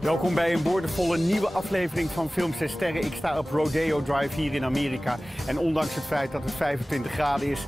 Welkom bij een boordevolle nieuwe aflevering van Films en Sterren. Ik sta op Rodeo Drive hier in Amerika. En ondanks het feit dat het 25 graden is,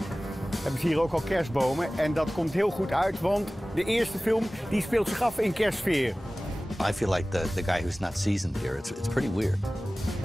hebben ze hier ook al kerstbomen. En dat komt heel goed uit, want de eerste film die speelt zich af in kerstsfeer. I feel like the, the guy who's not seasoned here. It's, it's pretty weird.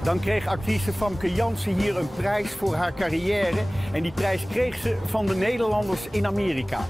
Dan kreeg actrice Famke Jansen hier een prijs voor haar carrière. En die prijs kreeg ze van de Nederlanders in Amerika.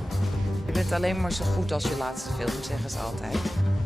Je bent alleen maar zo goed als je laatste film, zeggen ze altijd.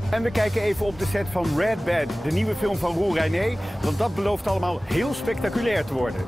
En we kijken even op de set van Red Bad, de nieuwe film van Roel René. Want dat belooft allemaal heel spectaculair te worden.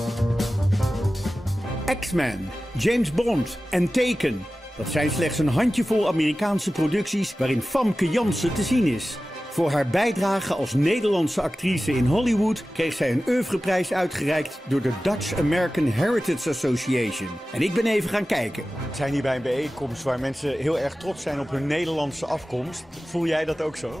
X-Men, James Bond en Taken. Dat zijn slechts een handjevol Amerikaanse producties waarin Famke Jansen te zien is. Voor haar bijdrage als Nederlandse actrice in Hollywood kreeg zij een oeuvreprijs uitgereikt door de Dutch American Heritage Association. En ik ben even gaan kijken. We zijn hier bij een bijeenkomst waar mensen heel erg trots zijn op hun Nederlandse afkomst. Voel jij dat ook zo?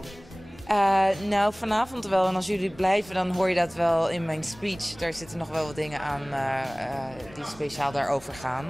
Uh, nou, vanavond wel. En als jullie blijven, dan hoor je dat wel in mijn speech. Daar zitten nog wel wat dingen aan uh, uh, die speciaal daarover gaan.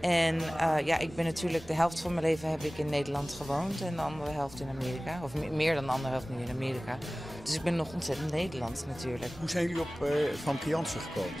En uh, ja, ik ben natuurlijk de helft van mijn leven heb ik in Nederland gewoond en de andere helft in Amerika. Of meer dan de andere helft nu in Amerika. Dus ik ben nog ontzettend Nederlands natuurlijk. Hoe zijn jullie op uh, Van Jansen gekomen?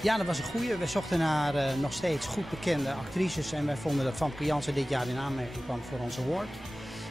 Ja, dat was een goede. We zochten naar uh, nog steeds goed bekende actrices en wij vonden dat Van Jansen dit jaar in aanmerking kwam voor onze award.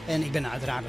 En ik ben uiteraard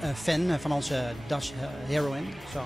een fan van onze Dutch heroine. Zo.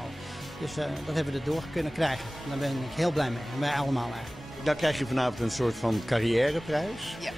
Dus dat hebben we erdoor kunnen krijgen. En daar ben ik heel blij mee. En wij allemaal eigenlijk daar krijg je vanavond een soort van carrièreprijs. Ja.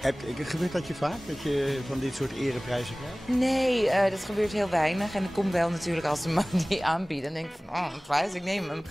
Heb, gebeurt dat je vaak, dat je van dit soort ereprijzen krijgt? Nee, uh, dat gebeurt heel weinig. En ik kom wel natuurlijk als de man die aanbiedt. Dan denk ik van, oh, een prijs, ik neem hem.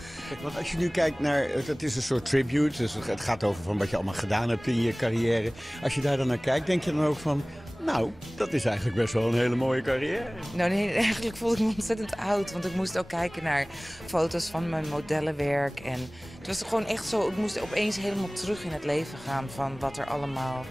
Want als je nu kijkt naar, het is een soort tribute. Dus het gaat over van wat je allemaal gedaan hebt in je carrière. Als je daar dan naar kijkt, denk je dan ook van... Nou, dat is eigenlijk best wel een hele mooie carrière. Nou, nee, eigenlijk voelde ik me ontzettend oud. Want ik moest ook kijken naar foto's van mijn modellenwerk. En het was gewoon echt zo, ik moest opeens helemaal terug in het leven gaan van wat er allemaal...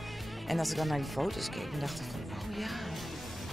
En als ik dan naar die foto's keek, dan dacht ik van, oh ja,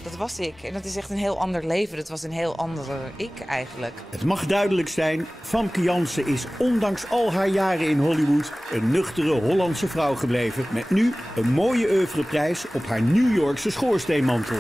dat was ik. En dat is echt een heel ander leven. Dat was een heel andere ik eigenlijk. Het mag duidelijk zijn, Famke Jansen is ondanks al haar jaren in Hollywood... een nuchtere Hollandse vrouw gebleven. Met nu een mooie oeuvreprijs op haar New Yorkse schoorsteenmantel.